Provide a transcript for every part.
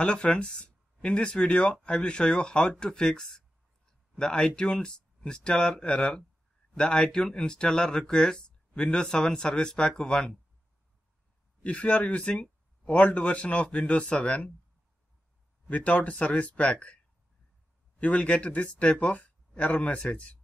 Hello friends, in this video I will show you how to fix the iTunes installer error. The iTunes installer requires Windows 7 Service Pack 1. If you are using old version of Windows 7 without Service Pack, you will get this type of error message.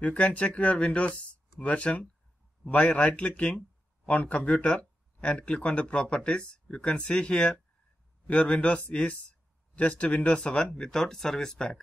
You can check your Windows version by right clicking on computer and click on the properties. You can see here your Windows is just Windows 7 without service pack.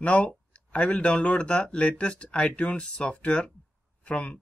Now I will download the latest iTunes software from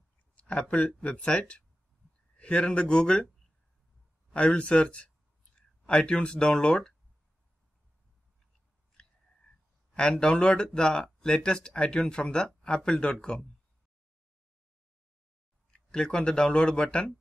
Apple website. Here in the Google I will search iTunes download and download the latest iTunes from the apple.com. Click on the download button.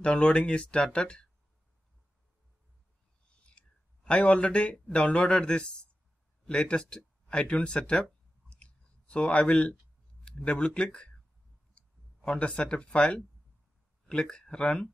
Downloading is started. I already downloaded this latest iTunes setup. So I will double click on the setup file. Click run.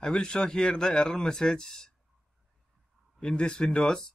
I will show here the error message in this windows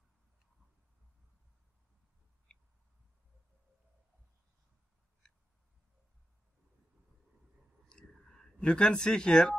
you can see here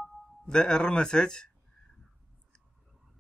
the error message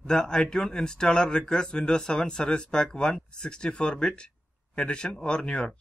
the iTunes installer requires Windows 7 Service Pack 1 64-bit edition or newer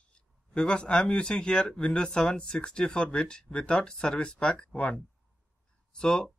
because I am using here Windows 7 64-bit without Service Pack 1 so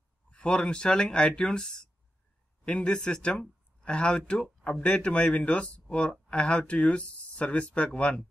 for installing iTunes in this system I have to update my Windows or I have to use Service Pack 1.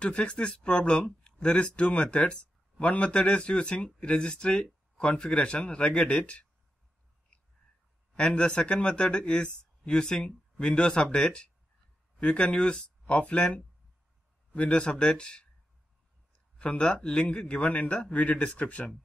To fix this problem, there is two methods. One method is using registry configuration, regedit. And the second method is using Windows Update. You can use offline Windows Update from the link given in the video description.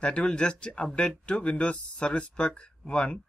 That will just update to Windows Service Pack 1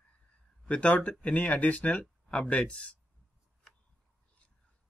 without any additional updates.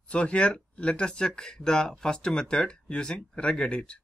So here let us check the first method using regedit.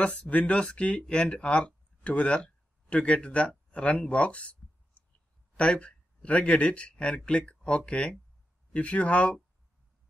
Press Windows key and R together to get the run box. Type regedit and click OK. If you have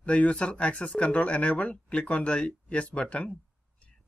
the user access control enabled, click on the yes button.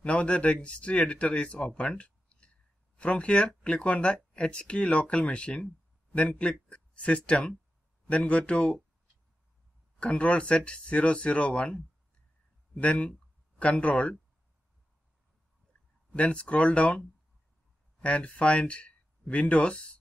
Now the registry editor is opened. From here, click on the H key local machine, then click system, then go to control set 001, then control, then scroll down and find Windows.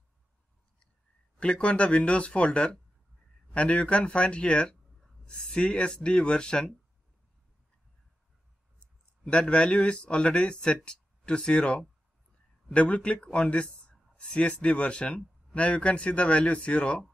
Click on the Windows folder and you can find here CSD version. That value is already set to 0 double click on this CSD version. Now you can see the value 0.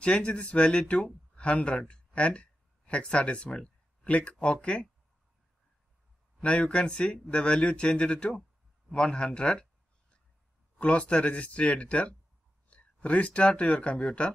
Change this value to 100 and hexadecimal. Click OK. Now you can see the value changed to 100. Close the registry editor. Restart your computer.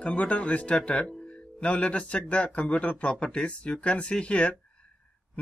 computer restarted now let us check the computer properties you can see here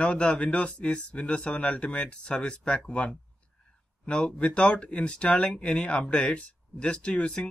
now the windows is windows 7 ultimate service pack 1 now without installing any updates just using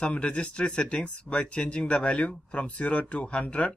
some registry settings by changing the value from 0 to 100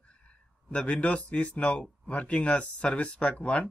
the windows is now working as service pack 1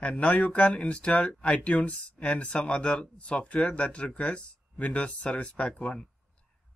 and now you can install itunes and some other software that requires windows service pack 1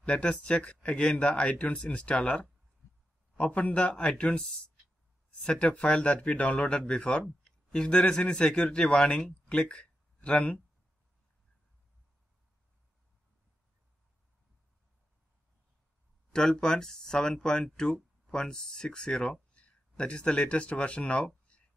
let us check again the iTunes installer. Open the iTunes setup file that we downloaded before. If there is any security warning, click run. Twelve point seven point two point six zero. That is the latest version now.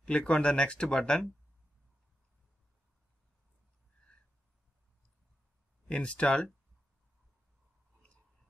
Click on the next button. Install.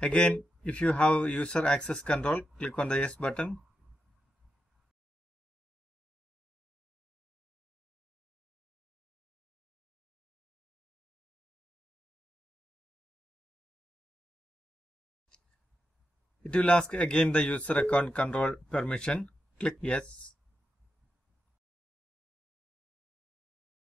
Again, If you have user access control, click on the yes button. It will ask again the user account control permission. Click yes.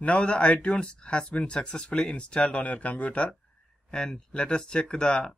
Now the iTunes has been successfully installed on your computer and let us check the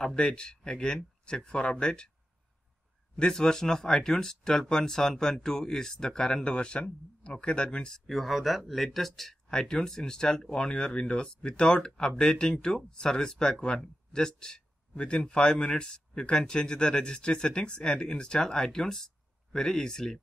update again. Check for update. This version of iTunes 12.7.2 is the current version. Okay, that means you have the latest iTunes installed on your Windows without updating to Service Pack 1. Just within 5 minutes you can change the registry settings and install iTunes very easily.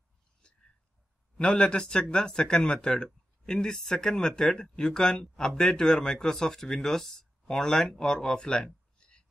Now let us check the second method. In this second method, you can update your Microsoft Windows online or offline.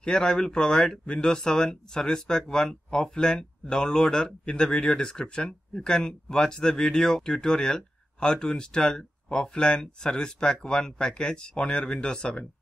Here I will provide Windows 7 Service Pack 1 offline downloader in the video description. You can watch the video tutorial how to install offline Service Pack 1 package on your Windows 7.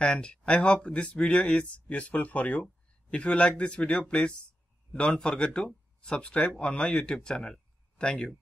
And I hope this video is useful for you. If you like this video, please don't forget to subscribe on my YouTube channel. Thank you.